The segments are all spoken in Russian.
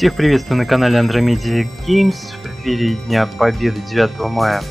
Всех приветствую на канале Andromedia Games в преддверии Дня Победы 9 мая.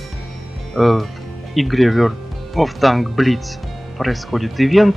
Э, в игре World of Tank Blitz происходит ивент.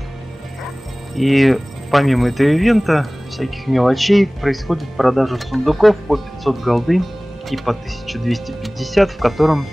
И помимо этого ивента всяких мелочей происходит продажа сундуков по 500 голды и по 1250 в котором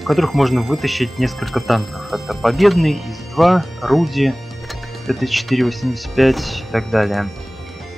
в которых можно вытащить несколько танков. Это Победный, ИС-2, Руди, ТТ-485 и так далее.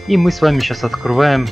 И мы с вами сейчас открываем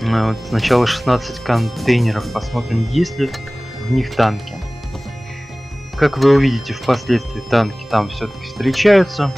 вот сначала 16 контейнеров, посмотрим, есть ли в них танки. Как вы увидите, впоследствии танки там все-таки встречаются.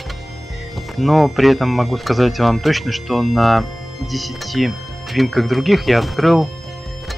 Но при этом могу сказать вам точно, что на 10 твинках других я открыл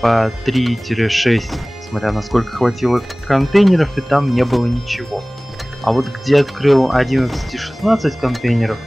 по 3-6, смотря насколько хватило контейнеров, и там не было ничего. А вот где открыл 11-16 контейнеров,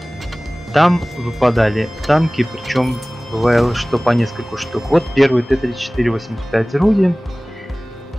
там выпадали танки, причем бывало, что по несколько штук. Вот первый Т-34-85 Руди.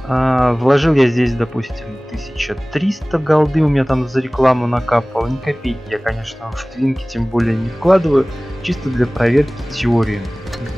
А, вложил я здесь, допустим, 1300 голды, у меня там за рекламу накапало. Ни копейки я, конечно, в твинки тем более не вкладываю, чисто для проверки теории.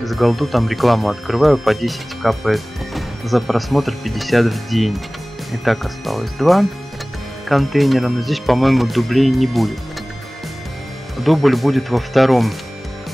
За голду там рекламу открываю, по 10 капает за просмотр 50 в день. И так осталось два контейнера, но здесь, по-моему, дублей не будет. Дубль будет во втором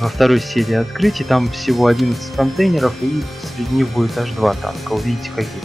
во второй серии открытий. Там всего 11 контейнеров и среди них будет аж два танка. Увидите какие.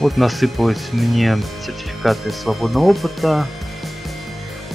Вот насыпалось мне сертификаты свободного опыта.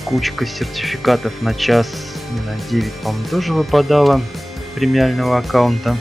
Кучка сертификатов на час, на 9, по-моему, тоже выпадала премиального аккаунта.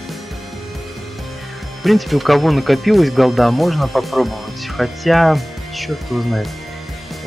В принципе, у кого накопилась голда, можно попробовать. Хотя, черт его знает.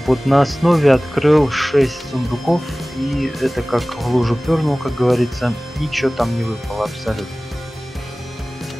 Вот на основе открыл 6 сундуков, и это как в лужу пернул, как говорится, ничего там не выпало абсолютно.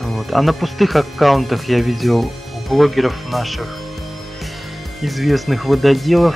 Вот. А на пустых аккаунтах я видел у блогеров наших известных вододелов,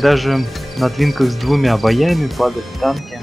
даже на твинках с двумя боями падали танки,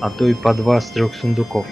а то и по два с трех сундуков.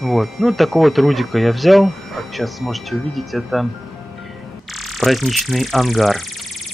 Вот, ну такого трудика я взял, как сейчас сможете увидеть, это праздничный ангар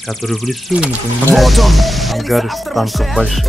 который в лесу и напоминает вот он, ангар из танков больших.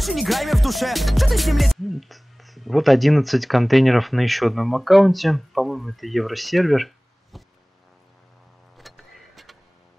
Вот 11 контейнеров на еще одном аккаунте. По-моему, это евросервер.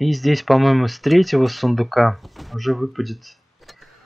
И здесь, по-моему, с третьего сундука уже выпадет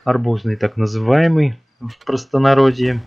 арбузный, так называемый, в простонародье.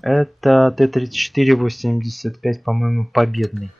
Это Т-34-85, по-моему, победный.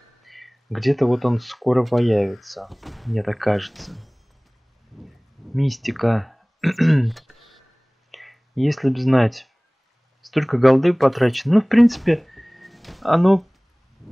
Где-то вот он скоро появится, мне так кажется мистика. Если б знать, столько голды потрачено. Ну, в принципе, оно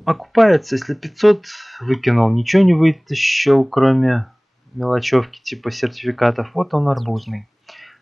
окупается. Если 500 выкинул, ничего не вытащил, кроме мелочевки типа сертификатов. Вот он арбузный.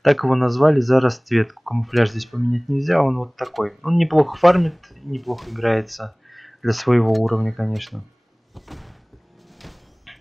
Так его назвали за расцветку. Камуфляж здесь поменять нельзя, он вот такой. Он неплохо фармит, неплохо играется для своего уровня, конечно.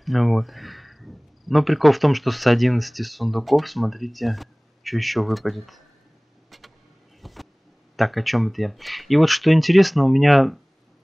Вот. Но прикол в том, что с 11 сундуков, смотрите, что еще выпадет. Так, о чем это я? И вот что интересно, у меня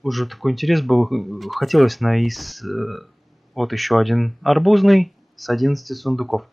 уже такой интерес был, хотелось на из... Э, вот еще один арбузный с 11 сундуков.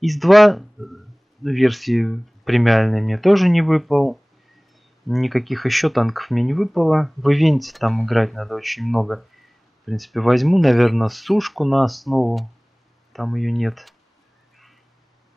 Из 2 э, версии премиальной мне тоже не выпал. Никаких еще танков мне не выпало. В ивенте там играть надо очень много. В принципе, возьму, наверное, сушку на основу там ее нет.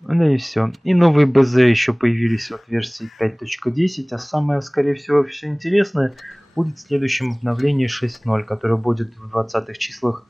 Ну и все. И новые БЗ еще появились в версии 5.10, а самое, скорее всего, все интересное будет в следующем обновлении 6.0, которое будет в 20 числах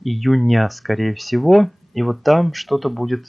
июня, скорее всего. И вот там что-то будет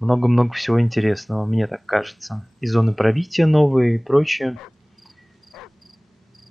много-много всего интересного, мне так кажется. И зоны пробития новые и прочее.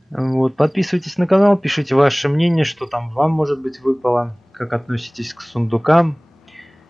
Вот, подписывайтесь на канал, пишите ваше мнение, что там вам может быть выпало, как относитесь к сундукам.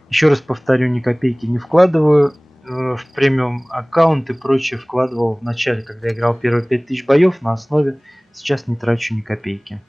Еще раз повторю, ни копейки не вкладываю э, в премиум аккаунт и прочее вкладывал в начале, когда играл первые 5000 боев на основе. Сейчас не трачу ни копейки.